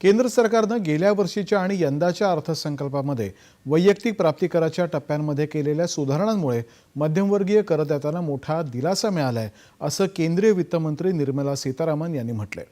केंद्र सरकारनं गेल्या वर्षीच्या आणि यंदाच्या अर्थसंकल्पामध्ये वैयक्तिक प्राप्तिकराच्या टप्प्यांमध्ये केलेल्या सुधारणांमुळे मध्यमवर्गीय करदात्यांना मोठा दिलासा मिळाला आहे असं केंद्रीय वित्तमंत्री निर्मला सीतारामन यांनी म्हटलंय.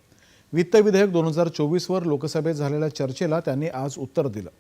वित्त विधेयक दोन हजार चोवीसवर लोकसभेत झालेल्या चर्चेला त्यांनी आज उत्तर दिलं.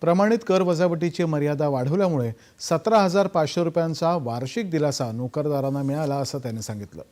प्रमाणित कर वजावटीची मर्यादा वाढवल्यामुळे सतरा हजार पाचशे रुपयांचा वार्षिक दिलासा नोकरदारांना मिळाला असं त्यांनी सांगितलं.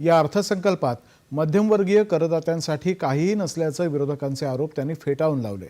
या अर्थसंकल्पात मध्यमवर्गीय करदात्यांसाठी काहीही नसल्याचं विरोधकांचे आरोप त्यांनी फेटाळून लावले.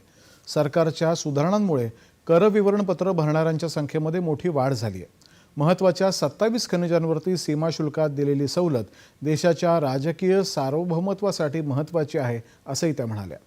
सरकारच्या सुधारणांमुळे कर विवरणपत्र भरणाऱ्यांच्या संख्येमध्ये मोठी वाढ झाली आहे महत्त्वाच्या सत्तावीस खनिजांवरती सीमाशुल्कात दिलेली सवलत देशाच्या राजकीय सार्वभौमत्वासाठी महत्त्वाची आहे असंही त्या म्हणाल्या.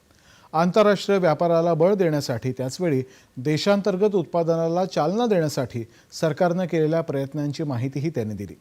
आंतरराष्ट्रीय व्यापाराला बळ देण्यासाठी त्याचवेळी देशांतर्गत उत्पादनाला चालना देण्यासाठी सरकारनं केलेल्या प्रयत्नांची माहितीही त्यांनी दिली.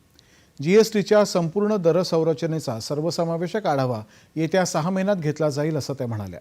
जीएसटीच्या संपूर्ण दर संरचनेचा सर्वसमावेशक आढावा येत्या सहा महिन्यात घेतला जाईल असं त्या म्हणाल्या.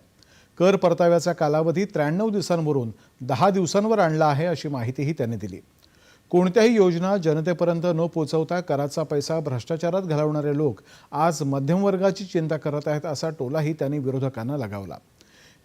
कर परताव्याचा कालावधी त्र्याण्णव दिवसांवरून दहा दिवसांवर आणला आहे अशी माहितीही त्यांनी दिली. कोणत्याही योजना जनतेपर्यंत न पोचवता कराचा पैसा भ्रष्टाचारात घालवणारे लोक आज मध्यमवर्गाची चिंता करत आहेत असा टोलाही त्यांनी विरोधकांना लगावला.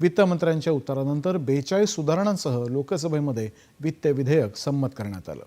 वित्तमंत्र्यांच्या उत्तरानंतर बेचाळीस सुधारणांसह लोकसभेमध्ये वित्त विधेयक संमत करण्यात आलं.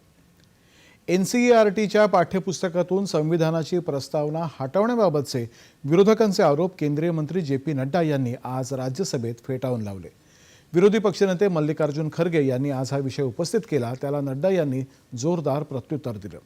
एन सी ई आर टीच्या पाठ्यपुस्तकातून संविधानाची प्रस्तावना हटवण्याबाबतचे विरोधकांचे आरोप केंद्रीय मंत्री जे पी नड्डा यांनी आज राज्यसभेत फेटाळून लावले. विरोधी पक्षनेते मल्लिकार्जुन खरगे यांनी आज हा विषय उपस्थित केला त्याला नड्डा यांनी जोरदार प्रत्युत्तर दिलं.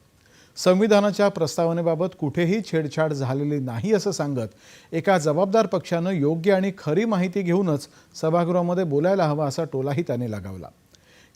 संविधानाच्या प्रस्तावनेबाबत कुठेही छेडछाड झालेली नाही असं सांगत एका जबाबदार पक्षानं योग्य आणि खरी माहिती घेऊनच सभागृहामध्ये बोलायला हवं असा टोलाही त्यांनी लगावला.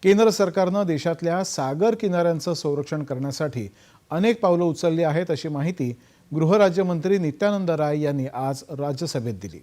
केंद्र सरकारनं देशातल्या सागर किनाऱ्यांचं संरक्षण करण्यासाठी अनेक पावलं उचलली आहेत अशी माहिती गृहराज्यमंत्री नित्यानंद राय यांनी आज राज्यसभेत दिली.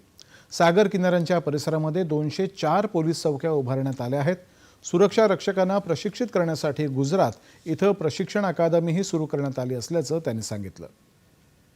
सागर किनाऱ्यांच्या परिसरामध्ये दोनशे चार पोलीस चौक्या उभारण्यात आल्या आहेत. सुरक्षा रक्षकांना प्रशिक्षित करण्यासाठी गुजरात इथं प्रशिक्षण अकादमीही सुरू करण्यात आली असल्याचं त्यांनी सांगितलं.